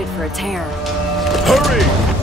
headed for a tear. Hurry!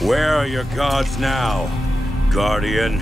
Where are your gods now, Guardian?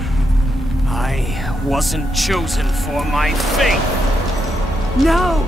I wasn't chosen for my fate. No!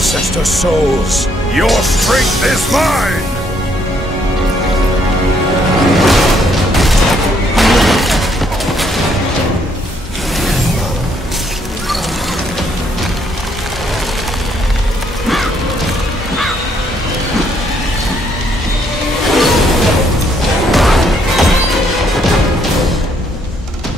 Ancestor souls, your strength is mine!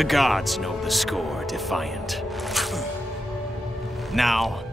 The gods know the score, Defiant. Now,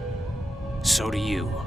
so do you.